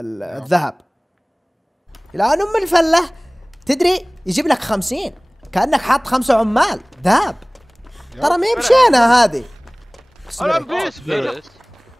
ال- الذهب. الآن أم الفلة تدري يجيب لك خمسين. كأنك حاط خمسة عمال. ذهب. ترى ما يمشينا هذه. الان بيس سبيريت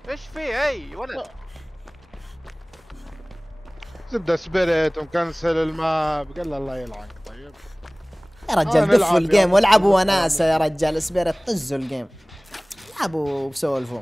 إيش في؟ إي ولد. زبدة سبيريت ومكنسل الماب قال له الله يلعنك طيب. يا رجال دفوا الجيم. والعبوا وناسة يا رجال سبيرت طزوا الجيم. العبوا وسولفوا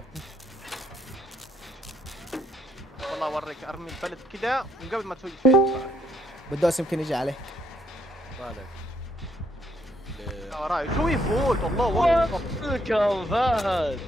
والله اوريك أرمي البلد كذا من قبل ما تسوي شيء. بدوس يمكن يجي عليه. مالك لا وراي شو يفوت؟ والله والله. فهد.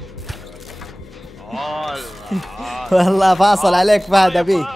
والله. فاصل عليك فهد ابيك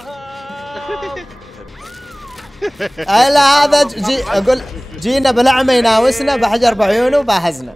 هلا هذا جي أقول جينا بالأعمى يناوسنا بحجر بعيونه باهزنا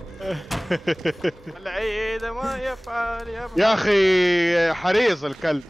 العيد ما يفعل يا يا أخي حريص الكلب.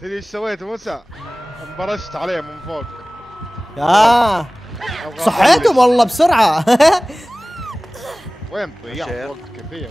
تدري إيش سويت موسى؟ انبرشت عليه من فوق. آه. أبغى صحيتم أخلص. والله بسرعة. وين؟ ضيعت. وقت كثير.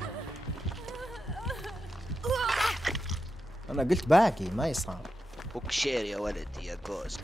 أنا قلت باقي ما يصاب بوكشير يا ولدي يا جوز.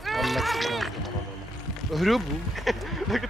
اهربوا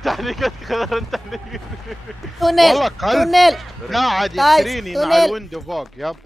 تعليقات خير انت تونيل. تونيل. قاعد طيب، يشتريني مع. الويندو فوق يب.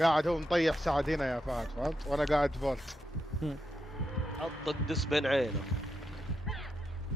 قاعد هو مطيح سعد هنا يا فهد فهمت؟ وأنا قاعد فولت. حطك دس بين عينه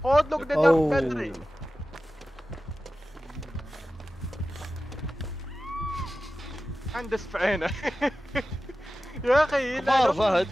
خذ له قد أوه. بدري. عندس في عينه. يا أخي لا، فهد؟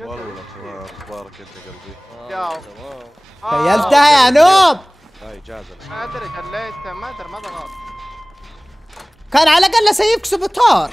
والله أخبارك أنت قلبي؟ يا. آه، تمام آه، كيفتها يا نوب هاي جازل ما أدري خليت ما أدري ما ضغط. كان على الأقل اسيفك سبوتار.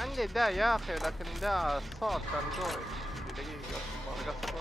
عندي دا يا أخي لكن دا الصوت كان قوي دقيقة ما قصر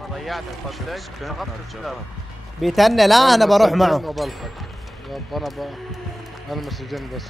ما ضيعت تصدق بيتنى لا أنا بروح معه. يب أنا ب... المس الجن بس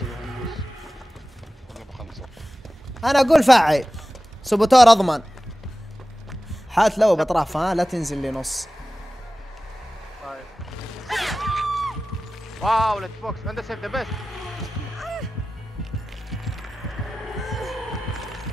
أنا أقول فعل سبوتور أضمن. حات لو باطراف ها لا تنزل لي نص. واو ليتس بوكس عنده سيف ذا بيست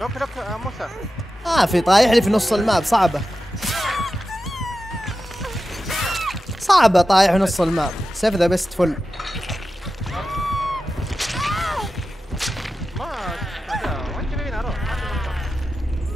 روك روك آه، موسى آه في طايح لي في نص الماب. صعبة. صعبة طايح في نص الماب. سيف ذا بيست فل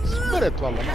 Spirit والله. ما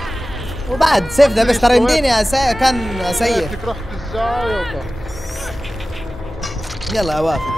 وبعد save the best ترى يمديني. كان رحت الزاوية. يلا اوافق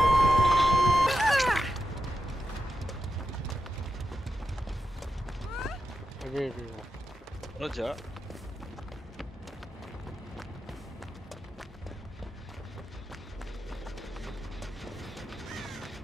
حبيبي رجع.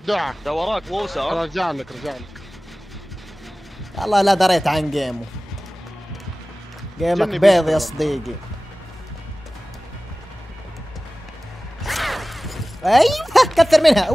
دعا ده وراك موسى. رجع لك رجع لك. والله لا دريت عن جيمه. جيمك بيض يا. صديقي. أيوه كثر منها.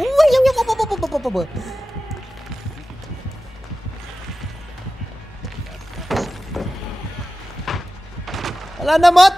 لا أنا مت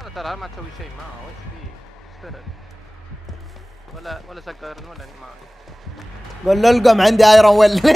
أنا ترى ما تسوي شيء معه وش في سبيريت ولا ولا ايرون ولا ما قول له القم عندي ايرون ويل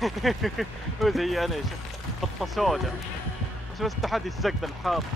هو زي أنا شوف خطة سوداء. بس بس تحدي الزق الحاطه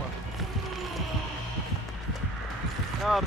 ما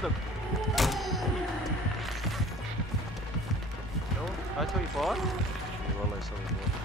تسوي فور اي والله يسوي الوضع.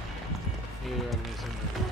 اي والله يسلمك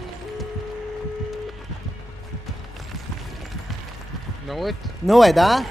نويت نود ها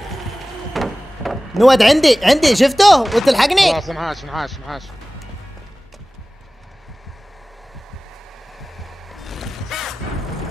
نود عندي عندي شفته وتلحقني خلاص انحاش انحاش انحاش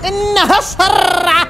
انها سرعه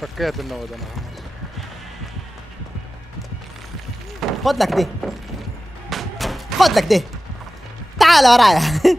فكيت النود أنا. خذ لك دي. خذ لك دي. تعال ورايا.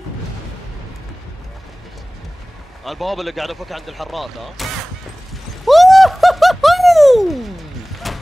البوابه اللي قاعد افك عند الحراس ها؟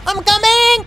I'm coming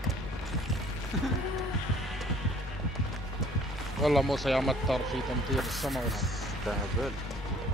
والله موسى يا مطر في تمطير السماء استهبل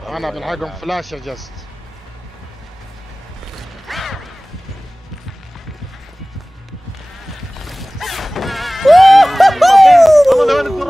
أنا بلحقهم فلاش جست والله لو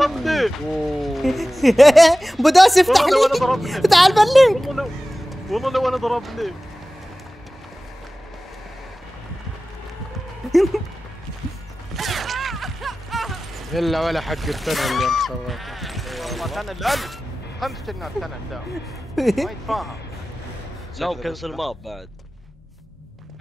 أنا لي ضربني تعال بليك. والله لو والله لو أنا ضربني الا ولا حق الثاني اللي أنت سويته. والله تنل ألف خمس جنات تنل ده. ما يتفاهم. لا وكنسل ماب بعد.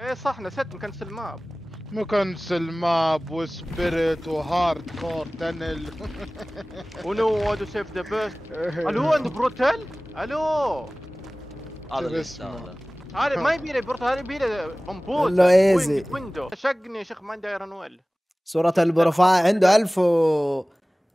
إيه صح نسيت مكنسل ماب. مكنسل ماب وسبيريت وهارد كور تنل ونو وادو سيف ذا بيست ألو عند بروتل ألو هذا هذا ما يبي له بروتل هذا يبي له بمبوز له ايزي. ويندو شقني يا شيخ ما عندي ايرون ويل صورة البروفايل عنده 1000 و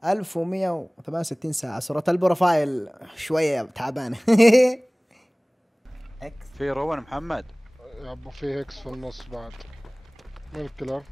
1168 ساعة. صورة البروفايل شوية تعبانة. في روان محمد. يابا في هيكس في النص بعد. مين الكلر.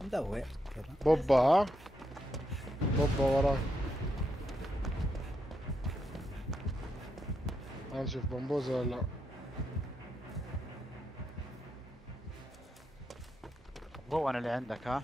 مدور كذا بوبا ها؟ بوبا وراك ما نشوف بمبوزة ولا لا. روان اللي عندك ها؟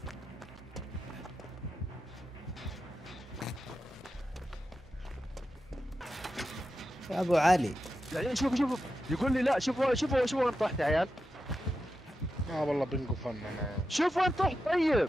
يا أبو علي. يا عيال شوفوا شوفوا يقول لي لا شوفوا شوفوا شوفوا وين طحت يا عيال. آه والله بنقو فن أنا شوفوا طحت طيب.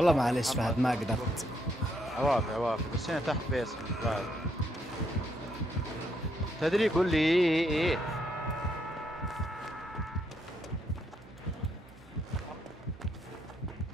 والله معلش فهد ما قدرت. عوافي عوافي. بس هنا تحت base بعد. تدري يقول لي إيه إيه إيه؟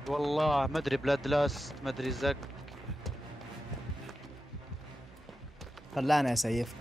والله ما أدري bloodlust ما أدري زق. خلاني أسيفك.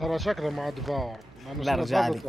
ترى شكله مع دفاع. لا، رجع لي.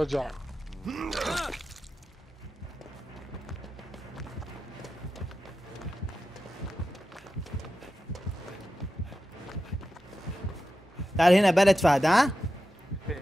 رجع. تعال هنا pallet فهد ها؟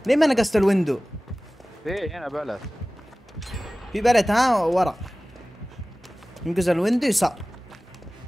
ليه ما نقزت ال window؟ في هنا pallet. في pallet ها؟ ورا. نقز ال window يسار.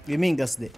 يمين قصدي.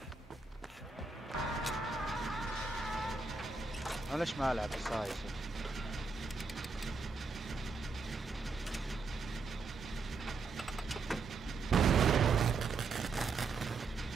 أنا ليش ما ألعب سايس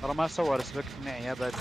ترى ما سوى ريسبكت معي ابد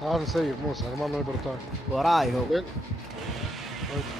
تعال نسيب موسى أنا ما معي برتاي وراي هو. وين؟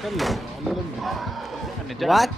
تكلم علمني. وات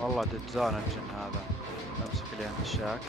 والله ديد زون انجن هذا امسك اللي عند الشاك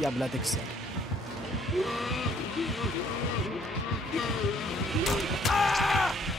يا بلا تكسر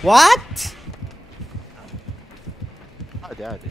وات عادي عادي.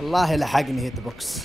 والله لحقني hit box.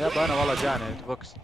يابا أنا والله جاني hit box.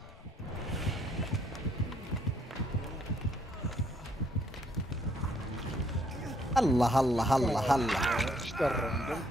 الله الله الله الله اشتر عندهم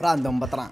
random بطران.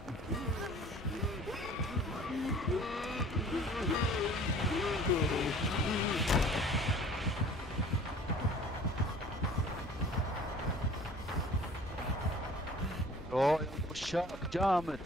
أوه وشاك جامد.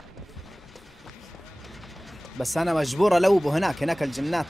بس أنا مجبور ألوبه هناك هناك الجنات.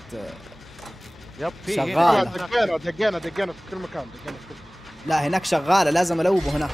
يب في شغال. هنا. آه. دقينا دقينا دقينا في كل مكان دقينا في كل لا هناك شغالة لازم ألوبه هناك.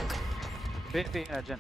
في في هنا جن.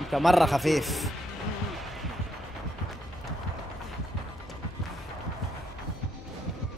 أنت مرة خفيف.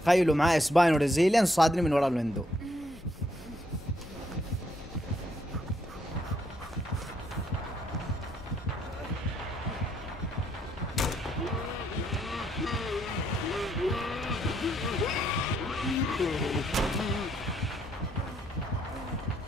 تخيلوا معاه Spine و Resilience صادني من ورا ال window.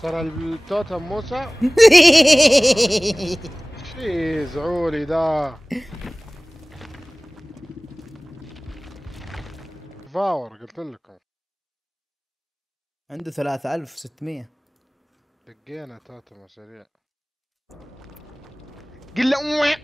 ترى التوتم موسى؟ شي زعولي ده. فاور قلت لكم. عنده 3600 دقينا توتم سريع قل له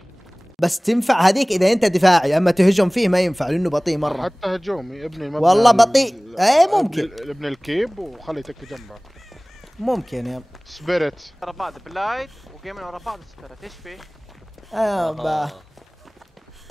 بس تنفع هذيك إذا أنت دفاعي أما تهجم فيه ما ينفع لأنه بطيء مرة. حتى هجومي ابني المبنى والله ال- بطيء. إيه، ممكن. ابني- ابني الكيب وخلي تكي جنبه. ممكن يا سبيريت ورا بعض بلايت وجيمين ورا بعض سبيرت إيش في؟ با. آه.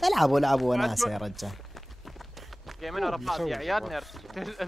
العبوا العبوا وناسه يا رجال. جيمين ورا بعض يا عيال. نيرف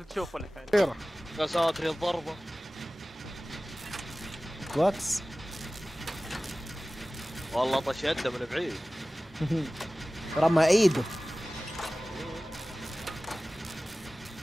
تشوفوا خيره يا ساتر الضربة. كوكس والله طش يده من بعيد. رمى إيده.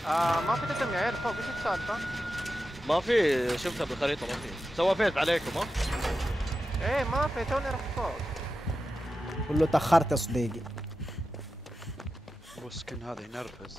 آه ما في دسم يا عيال فوق إيش السالفة؟ ما في شفتها بالخريطة ما في. سوى phase عليكم ها؟ إيه ما في توني رحت فوق. قول له تأخرت يا صديقي. هو ال skin هذا ينرفز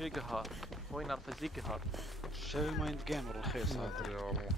يقهر هو ينرفز يقهر شيل ال mind game الرخيص هذا يا الله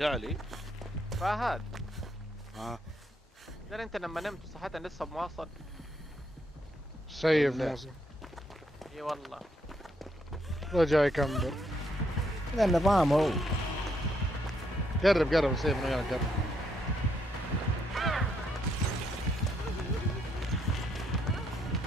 قالي فهد ها تدري انت لما نمت وصحيت أنا لسه مواصل سيف. موسى اي والله رجع يكمل ذا النظام هو قرب قرب سيف من وياك قرب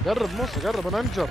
قرب موسى قرب أنا انجرت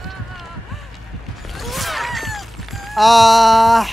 آه.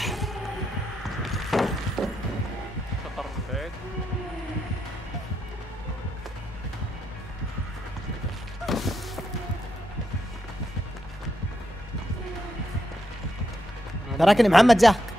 تركني محمد جاك.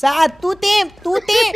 سعد تو تيم تو تيم.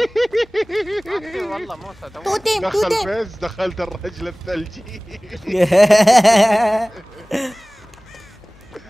ما في والله موسى تو دور تيم تو دخل فيز دخلت الرجل الثلجي.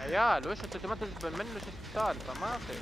عيال وش أنتوا ما تزبل منه شو السالفة؟ ما في.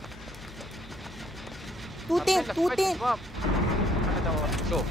تو تيم أرسل لك تو فيديو تيم. شباب. أنا أدور. شوف.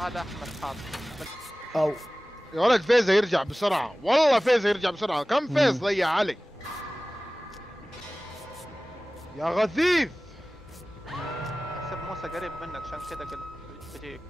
هذا أحمد حاط أو. يا ولد فيزا يرجع بسرعة. والله فيزا يرجع بسرعة. كم فيز ضيع علي؟ يا غثيث! موسى قريب منك عشان كذا قلت بجيك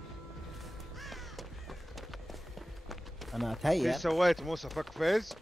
أنا إيش اتهيأ سويت موسى فك phase.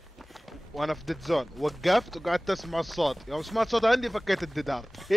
وأنا في dead zone وقفت وقعدت أسمع الصوت. يوم سمعت صوت عندي فكيت ال Dead Hard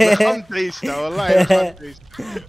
لخمت عيشتها والله لخمت عيشتها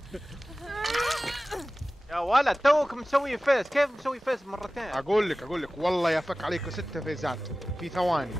يا ولد توك مسوي phase كيف مسوي phase مرتين؟ أقول لك أقول لك. والله يا فك عليك ست فيزات. في ثواني.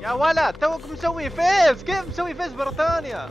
يا ولد توك مسوي phase كيف مسوي فيس مرة ثانية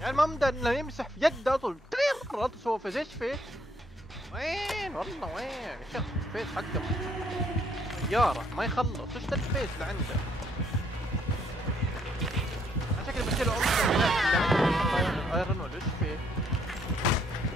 يعني ما مدى إنه يمسح في يده طول طير رد سوى فيس إيش فيه؟ وين؟ والله وين؟ يا شيخ الفيس حقه. طيارة ما يخلص. وش ذا الفيس اللي عنده؟ أنا شكلي امسح ايرون ولا إيش فيه؟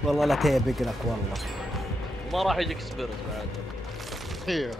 والله لا تيبق لك والله. ما راح يجيك سبيرت بعد. هي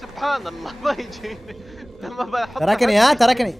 سبحان الله ما يجيني. لما بحط تركني ها؟ تركني.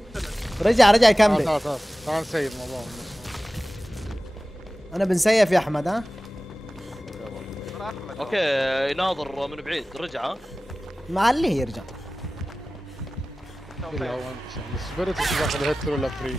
رجع رجع يكمل. تعال تعال تعال. نسيب الموضوع أنا بنسيف يا أحمد ها؟ أوكي يناظر من بعيد. رجع ها؟ مع اللي يرجع السبيريت داخل هيتر ولا فري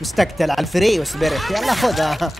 مستقتل على الفري وسبيريت. يلا خذها.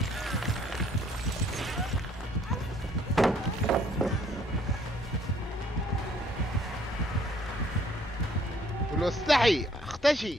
استحي اختشي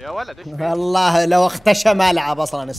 يا ولد إيش؟ والله لو اختشى ما لعب أصلا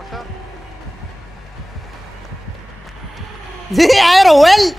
مسار أيرون ويل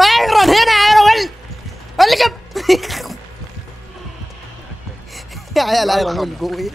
أيرون هنا أيرون. ويل اللي يا عيال أيرون ويل قوي.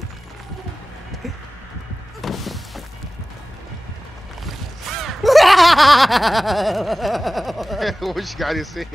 وش قاعد يصير؟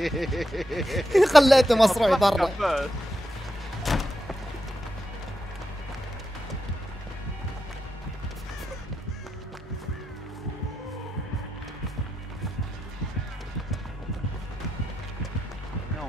خليته مصروعي برا.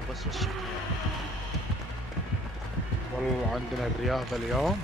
بس والله عندنا الرياضة اليوم.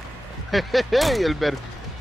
البرد.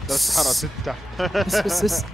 درجة حرارة ستة. بس بس بس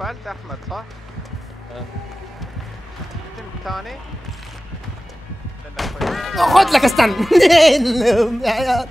فعلت أحمد صح؟ التيم الثاني كويس. خذ لك استنى. يا عيال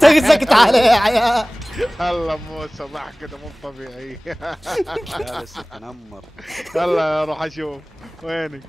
تقزقت عليه يا عيال. الله موسى ضحكته مو طبيعي. جالس يتنمر يلا أروح أشوف. وينك؟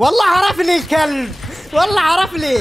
والله عرفني الكلب. والله عرفني.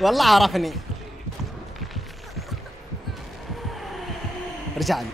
والله عرفني. رجع لي.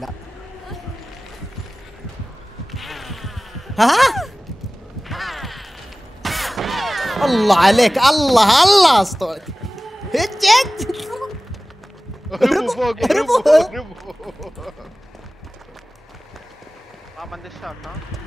لا. ها؟ الله عليك. الله الله اسطورك هت هت هربوا فوق هربوا هربوا.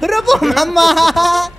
هربوا محمد!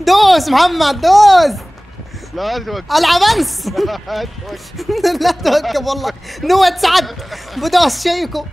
دوس محمد دوس! لا توقف. العب انس لا توقف والله. نوة سعد بدوس شيكو.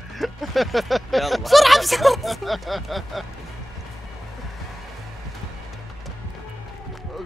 يلا. بسرعة بسرعة.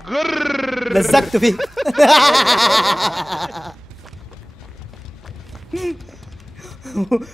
غر. لزقته فيه.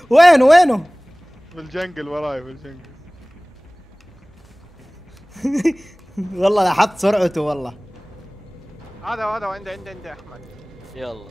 وينه وينه؟ في وراي في والله لاحظت سرعته والله. هذا هذا عندي عندي عندي أحمد. يلا.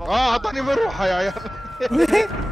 آه أعطاني مروحه يا عيال.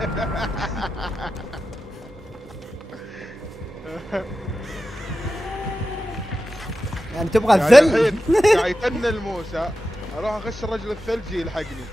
يعني تبغى يعني الذل الحين قاعد يتنى موسى أروح اخش الرجل الثلجي يلحقني.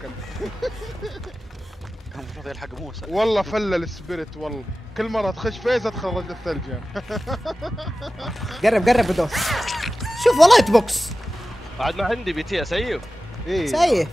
كان المفروض يلحق موسى. والله فل السبيريت والله. كل مرة تخش فيز أدخل الرجل الثلجي أنا قرب قرب بدوس. شوف والله بوكس بعد ما عندي بي تي اسيف إيه. سيف.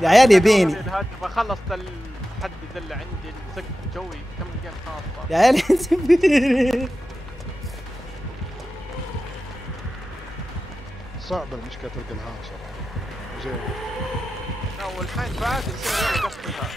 يا عيال يبيني. التحدي ذا اللي عندي الزق جوي كم جيم خاصة. يا عيال يبيني صعب المشكلة تلقى الهام صراحة زين. والحين بعد يصير يقفلها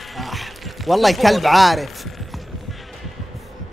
والله الكلب عارف.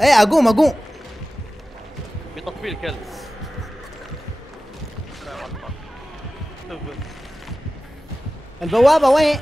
إيه أقوم أقوم. بيطفي الكلب البوابة وين؟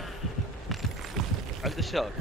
عند ال shack.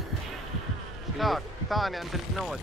shack ثاني عند النود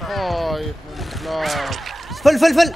خايف من فلاش فل فل فل.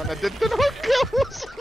أنا يا موسى.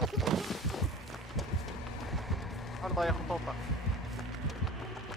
ضيع خطوطه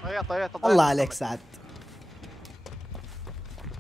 ضيعت ضيعت ضيعت الله عليك سعد.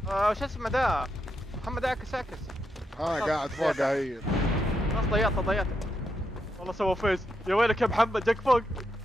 آه، وش اسمه ذا؟ محمد اعكس اعكس أنا قاعد فوق هي خلاص ضيعته ضيعته. والله سوى phase يا ويلك يا محمد جاك فوق.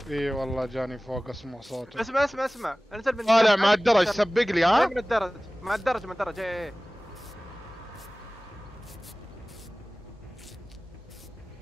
إي والله جاني فوق اسمع صوته. اسمع اسمع اسمع. انزل من طالع مع الدرج سبق لي ها؟ من الدرج. مع الدرج من الدرج. إيه إيه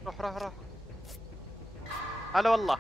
روح روح روح. هلا والله.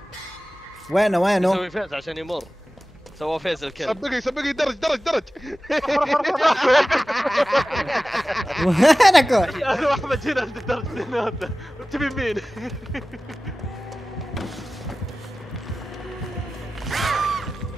وينه وينه؟ يسوي phase عشان يمر. سوى phase الكلب. سبق لي سبق لي درج درج. درج وينك؟ أنا واحمد هنا عند الدرج هذا. تبي مين؟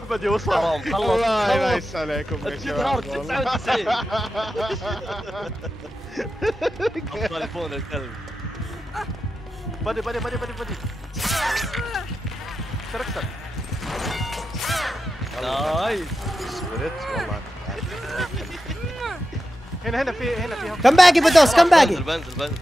محمد يوصل حرام خلص. والله ما خلص. yes عليكم يا شباب. والله. 99 أفضل يكون الكلب. بدي بدي بدي بدي بدي. اكسر nice. Spirit والله. هنا هنا في هنا في. كم باقي بدوس؟ كم باقي؟ بنزل بنزل بنزل.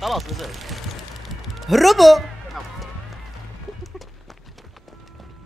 خلاص نزل الربع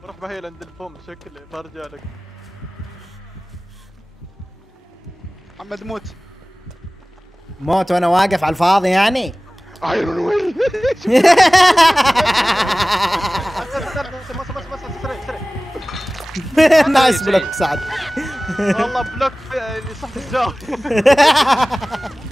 روح بهيل عند البوم شكلي برجع لك محمد موت. موت وأنا واقف على الفاضي يعني. Iron Will nice block سعد. والله بلوك اللي صح الزاوية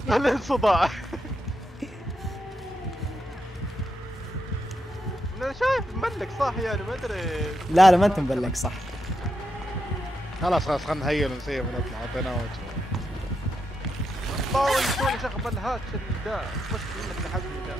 عليه صداع أنا شايف ملك صح يعني ما أدري. لا لا ما أنت مبلق صح. خلاص خلاص خلينا نهيل ونسيب ونطلع. اعطيناه وجه باول يسوي شغل هاتش الدا مش منك لحد الدا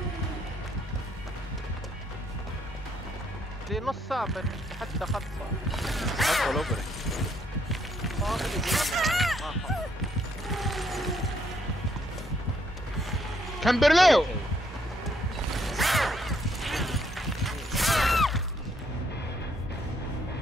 لي نص ساعة حتى خطة. ادخل اوبري كمبرليو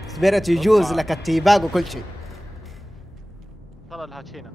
سبيريت يجوز لك التيباق وكل شيء طلع الهاتش هنا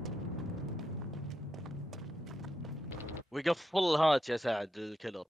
ويقفل هات يا سعد الكلر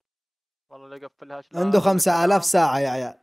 والله اللي يقفل ال hatch عنده خمسة آلاف ساعة يا عيال.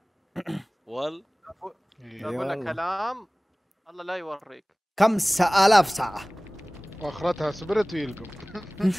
وال أقول لك. كلام الله لا يوريك. خمسة آلاف ساعة؟ وأخرتها Spirit ويلقم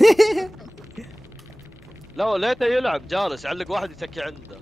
لا ليته يلعب جالس يعلق واحد يتكي عنده.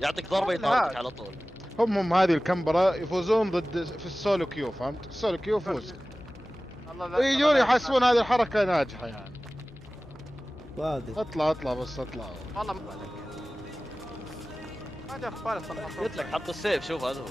يعطيك ضربة يطاردك على طول. هم هم هذه الكمبرة يفوزون ضد في ال solo queue فهمت؟ ال solo queue فوز الله لا ويجون الله لا يحسبون هذه الحركة ناجحة يعني. اطلع اطلع بس اطلع. والله ما قلت لك حط السيف شوف هذا هو.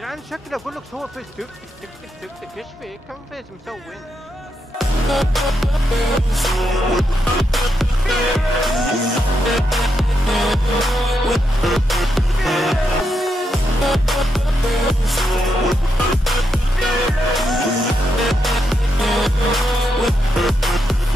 يعني شكله أقول لك سوى فيس تك تك تك تك تك إيش فيه؟ كم فيس مسوي؟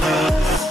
Yeah.